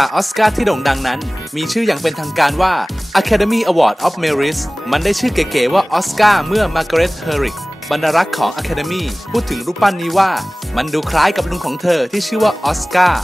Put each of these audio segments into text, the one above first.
าออสการ์ที่โด่งดังนั้น มีชื่ออย่างเป็นทางการว่า Academy Award of Merit มันได้ชื่อเก๋ๆว่าออสการ์เมื่อมาร์กาเร็ตเฮอริกบรรณารักษ์ของ Academy พูดถึงรูปปั้นนี้ว่า มันดูคล้ายกับลุงของเธอที่ชื่อว่าออสการ์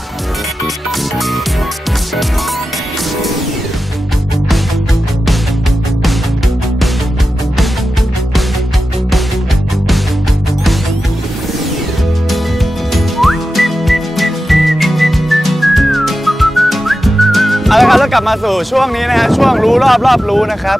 ครับแล้วกลับมาสู่ช่วงนี้นะฮะช่วงรู้รอบรอบรู้นะครับ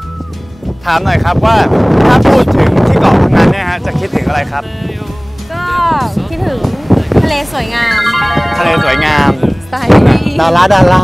ถามหน่อยครับว่าถ้าพูดถึงที่เกาะพังงานเนี่ยฮะจะคิดถึงอะไรครับ ก็คิดถึงทะเลสวยงามทะเลสวยงามสไตล์นี้ดาราดารา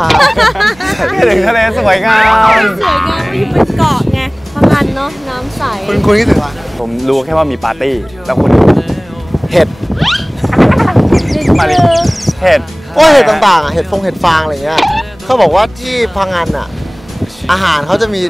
คิดถึงทะเลสวยงามสวยงามที่เป็นเกาะไงพังงานเนาะน้ำใสคุณคุณคิดถึงอะไรผมรู้แค่ว่ามีปาร์ตี้แล้วคุณเห็ดมาลิคือเห็ด โอ้ยเห็ดต่างๆอะเห็ดฟงเห็ดฟางอะไรเงี้ยเขาบอกว่าที่พังงานอะอาหารเขาจะมี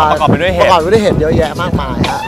าประกอบไปด้วยปเห็ดระกอบไปด้วยเห็ดเยอะแยะมากมายฮะ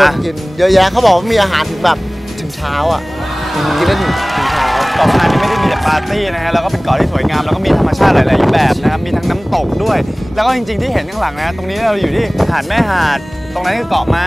คอะนกินเยอะแยะเขาบอกว่ามีอาหารถึงแบบถึงเช้าอะกินได้ถึงถึงเช้า เกาะพังงานนี่ไม่ได้มีแต่ปาร์ตี้นะฮะแล้วก็เป็นเกาะที่สวยงามแล้วก็มีธรรมชาติหลาย ๆ แบบนะครับมีทั้งน้ำตกด้วย แล้วก็จริง ๆ ที่เห็นข้างหลังนะ ตรงนี้เราอยู่ที่หาดแม่หาด ตรงนั้นคือเกาะม้า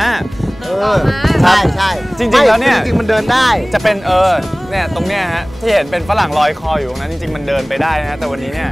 เออใช่ใช่จริงๆแล้วเนี่ยไม่จริงๆมันเดินได้ จะเป็นเออเนี่ยตรงเนี้ยฮะที่เห็นเป็นฝรั่งลอยคออยู่ตรงนั้นจริงๆมันเดินไปได้นะฮะแต่วันนี้เนี่ย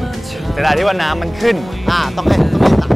เสียดายที่ว่าน้ำมันขึ้น อ่าต้องให้ต้องให้ตัก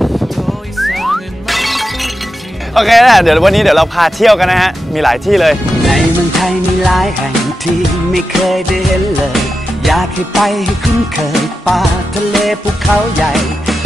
โอเคนะเดี๋ยววันนี้เดี๋ยวเราพาเที่ยวกันนะฮะมีหลายที่เลย ในเมืองไทยมีหลายแห่งที่ไม่เคยได้เห็นเลย อยากให้ไปให้คุ้นเคยป่าทะเลภูเขาใหญ่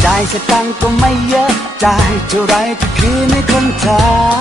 จ่ายสตังก็ไม่เยอะ จ่ายเท่าไรก็คือในคนไท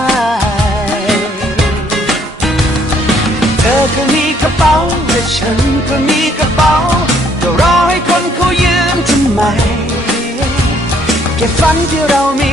ย เธอก็มีกระเป๋าและฉันก็มีกระเป๋าจะรอให้คนเขายืมทำไม เก็บฝันที่เรามี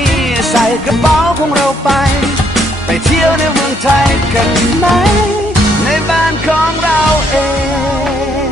ใส่กระเป๋าของเราไป ไปเที่ยวในเมืองไทยกันไหม ในบ้านของเราเอง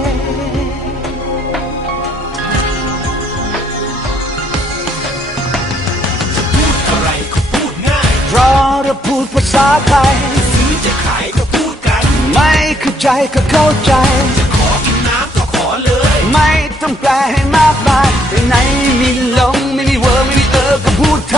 ราะเราพูดภาษาไทยซื้อจะขายก็พูดกัน ไม่เข้าใจก็เข้าใจ จะขอกินน้ำก็ขอเลย ไม่ต้องแปลให้มากมายไปไหนไม่มีลงไม่มีเวอร์ไม่มีเออก็พูดไทย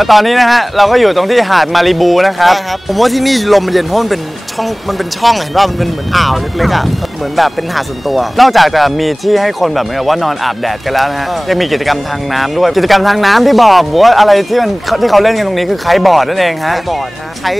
แล้วตอนนี้นะฮะเราก็อยู่ตรงที่หาดมาริบูนะครับ ใช่ครับ ผมว่าที่นี่ลมมันเย็นเพราะมันเป็นช่องมันเป็นช่องอะเห็นว่ามันเป็นเหมือนอ่าวเล็กๆอะเหมือนแบบเป็นหาดส่วนตัวนอกจากจะมีที่ให้คนแบบเหมือนกับว่านอนอาบแดดกันแล้วนะฮะเออยังมีกิจกรรมทางน้ำด้วย กิจกรรมทางน้ำที่บอกผมว่าอะไรที่มันที่เขาเล่นกันตรงนี้คือ kiteboard นั่นเองฮะ kiteboard ฮะใช้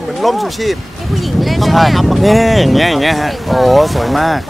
เหมือนร่มชูชีพที่ผู้หญิงเล่นต้องใช่ใช่ไหมครับ นี่อย่างเงี้ยอย่างเงี้ยฮะโอ้โหสวยมาก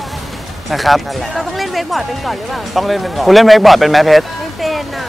นะครับนั่นแหละเราต้องเล่น wakeboard เป็นก่อนหรือเปล่า ต้องเล่นเป็นก่อน คุณเล่น wakeboard เป็นไหมเพชร ไม่เป็นอะ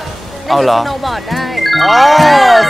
อ้าวเหรอ เล่นสโนว์บอร์ดได้อ๋อ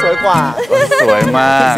สวยกว่า สวยมาก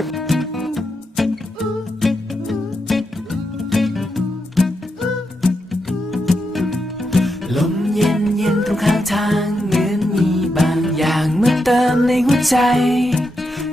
ลมเย็นเย็นตรงข้างทางเหมือนมีบางอย่างมาเติมในหัวใจ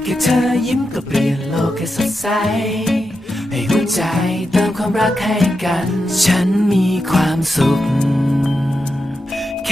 แค่เธอยิ้มก็เปลี่ยนโลกให้สดใส ให้หัวใจเติมความรักให้กัน ฉันมีความสุข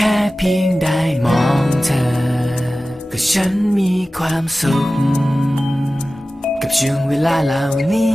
แค่เพียงได้มองเธอ ก็ฉันมีความสุข กับช่วงเวลาเหล่านี้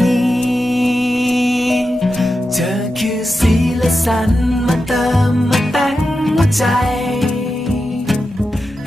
เธอคือสีและสันมาเติมมาแต่งหัวใจ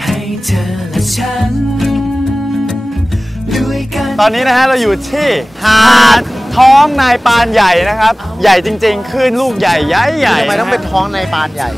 ให้เธอและฉัน ด้วยกันตอนนี้นะฮะเราอยู่ที่หาดท้องนายปานใหญ่นะครับ ใหญ่จริงๆคลื่นลูกใหญ่ใหญ่ใหญ่ทำไมต้องเป็นท้องในปานใหญ่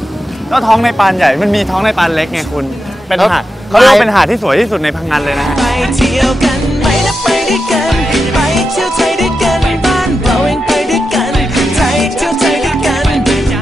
ก็ท้องในปานใหญ่มันมีท้องในปานเล็กไงคุณ เป็นแล้วหาดเขาเรียกว่าเป็นหาดที่สวยที่สุดในพังงานเลยนะฮะ ไปเที่ยวกันไหมนะไปด้วยกัน ไปเที่ยวไทยด้วยกันบ้านเราเองไปด้วยกันไทยเที่ยวไทยด้วยกัน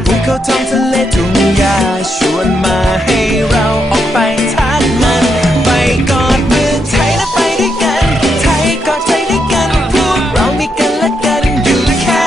ภูเขาทองทะเลทุ่งหญ้าชวนมาให้เราออกไปทักมันไปกอดเมืองไทยและไปด้วยกันไทยกอดไทยด้วยกันพวกเรามีกันและกันอยู่แค่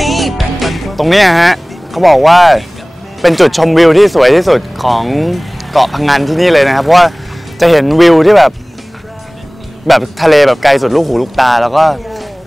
นี้ ตรงเนี้ยฮะเขาบอกว่า เป็นจุดชมวิวที่สวยที่สุดของเกาะพังงานที่นี่เลยนะครับ เพราะว่าจะเห็นวิวที่แบบ แบบทะเลแบบไกลสุดลูกหูลูกตา แล้วก็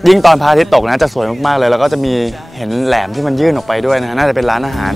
ยิ่งตอนพระอาทิตย์ตกนะจะสวยมากๆเลย แล้วก็จะมีเห็นแหลมที่มันยื่นออกไปด้วยนะฮะน่าจะเป็นร้านอาหาร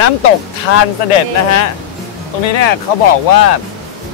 น้ำตกทานเสด็จนะฮะ ตรงนี้เนี่ยเขาบอกว่า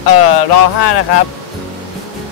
เอ่อรอห้านะครับ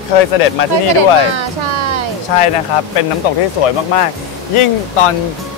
เคยเสด็จมาที่นี่ด้วยเคเสมาใช่ ใช่นะครับ เป็นน้ำตกที่สวยมากๆ ยิ่งตอน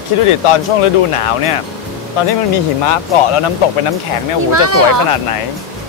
คิดดูดิตอนช่วงฤดูหนาวเนี่ย ตอนที่มันมีหิมะเกาะแล้วน้ำตกเป็นน้ำแข็งเนี่ยโอ้โหจะสวยขนาดไหน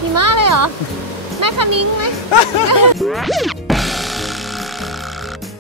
หิมะเลยเหรอ แม่คันนิ้งไหม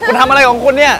คุณทำอะไรของคุณเนี่ย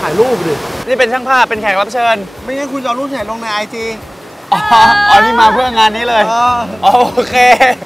ถ่ายรูปดิ นี่เป็นช่างภาพเป็นแขกรับเชิญ ไม่งั้นคุณจะเอารูปถ่ายลงในไอจี อ๋ออ๋อนี่มาเพื่องานนี้เลยอ๋อโอเค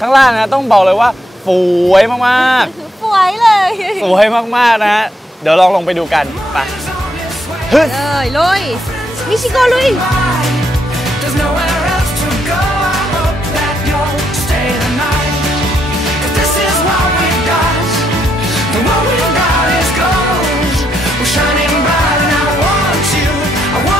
ข้างล่างนะต้องบอกเลยว่าสวยมากสวยเลยๆสวยมากๆนะฮะเดี๋ยวลองลงไปดูกันไปเฮ้ยเลยลุยมิชิโกลุย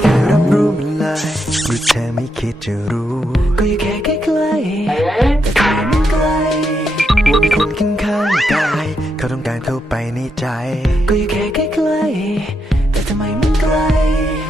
เคยรับรู้มันเลยรือเธอไม่คิดจะรู้ ก็อยู่แค่ใกล้ๆแต่เธอมันไกลว่ามีคนข้างข้างๆกายเขาต้องการเข้าไปในใจ ก็อยู่แค่ใกล้ๆแต่ทำไมมันไกล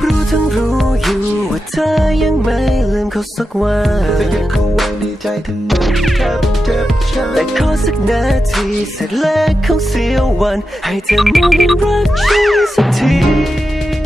รู้ทั้งรู้อยู่ว่าเธอยังไม่ลืมเขาสักวันแต่ยังคงไว้ในใจทำไมแค่อ แต่ขอสักนาทีเสร็จแรกของเสียวัน ให้เธอมองยังรักฉันสักที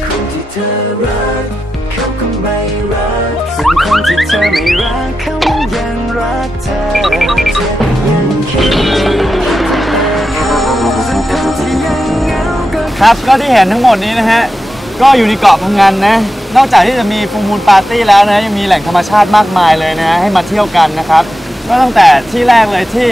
คนที่เธอรักเขาก็ไม่รักส่วนคนที่เธอไม่รักเขายังรักเธอเธอยังคิดส่วนคนที่ยังเหงาก็ ครับก็ที่เห็นทั้งหมดนี้นะฮะ ก็อยู่ในเกาะพังงานนะ นอกจากที่จะมีฟูมูลปาร์ตี้แล้วนะ ยังมีแหล่งธรรมชาติมากมายเลยนะให้มาเที่ยวกันนะครับ ก็ตั้งแต่ที่แรกเลยที่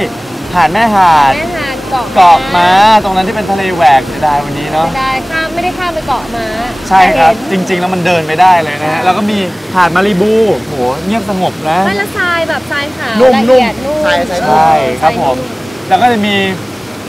หาดแม่หาดแม่หาดเกาะเกาะม้าตรงนั้นที่เป็นทะเลแหวกเสียดายวันนี้เนาะไม่ได้ข้ามไม่ได้ข้ามไปเกาะม้าใช่ครับแต่จเห็นริง ๆ แล้วมันเดินไปได้เลยนะฮะแล้วก็มีหาดมาริบูโหเงียบสงบนะไม่ละทรายแบบทรายขาวนุ่มละนุ่มเอียดนุ่มทรายทรายใช่ครับทายผมนุ่แล้วก็จะมี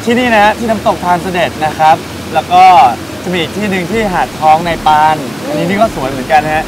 ที่นี่นะฮะที่น้ำตกทานเสด็จนะครับ แล้วก็จะมีอีกที่หนึ่งที่หาดท้องในปานอันนี้นี่ก็สวยเหมือนกันฮะ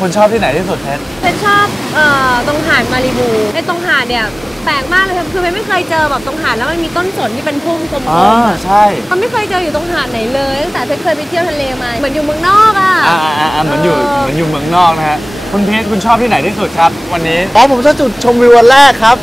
คุณชอบที่ไหนที่สุดเพชรเพชรชอบเอ่อตรงหาดมาริบูในตรงหาดเนี่ยแปลกมากเลยคือเพชรไม่เคยเจอแบบตรงหาดแล้วมันมีต้นสนที่เป็นพุ่มกลมอ่าๆใช่เขาไม่เคยเจออยู่ตรงหาดไหนเลยตั้งแต่เพชรเคยไปเที่ยวทะเลมาเหมือนอยู่เมืองนอกอะ อ่าอ่าอ่าเหมือนอยู่เออ เหมือนอยู่เมืองนอกนะฮะคุณเพชรคุณชอบที่ไหนที่สุดครับ วันนี้อ๋อผมชอบจุดชมวิววันแรกครับ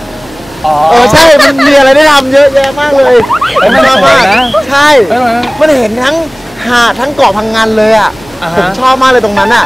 อ๋อ เออใช่ มันมีอะไรได้ทำเยอะแยะมากเลยเอ้ยมันชอบสวยมากนะใช่เอ้ยมันมันเห็นทั้งหาดทั้งเกาะพังงานเลยอะอ่าฮะ ผมชอบมากเลยตรงนั้นอะ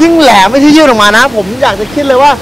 ยิ่งแหลมไม่ที่ยื่นออกมานะ ผมอยากจะคิดเลยว่า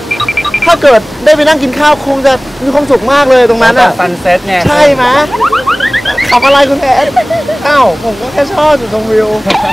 ถ้าเกิดได้ไปนั่งกินข้าวคงจะมีความสุขมากเลยตรงนั้นตอน sunset ไงใช่ไหมครับอะไรคุณแอนอ้าวผมก็แค่ชอบจุดชมวิว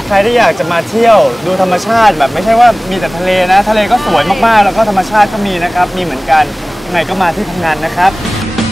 ใครที่อยากจะมาเที่ยวดูธรรมชาติแบบไม่ใช่ว่ามีแต่ทะเลนะ ทะเลก็สวยมากๆ แล้วก็ธรรมชาติก็มีนะครับ มีเหมือนกันยังไงก็มาที่พะงันนะครับ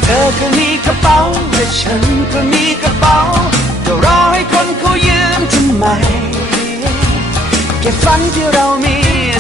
เธอก็มีกระเป๋าและฉันก็มีกระเป๋าจะรอให้คนเขายืมทำไมเก็บฝันที่เรามี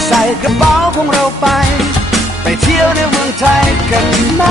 ใส่กระเป๋าของเราไป ไปเที่ยวในเมืองไทยกันไหม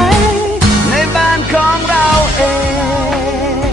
ในบ้านของเราเอง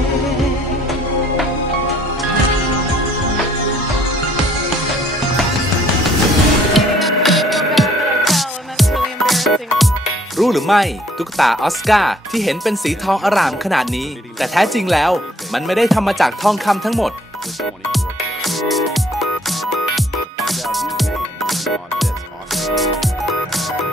รู้หรือไม่ตุ๊กตาออสการ์ที่เห็นเป็นสีทองอร่ามขนาดนี้ แต่แท้จริงแล้วมันไม่ได้ทำมาจากทองคำทั้งหมด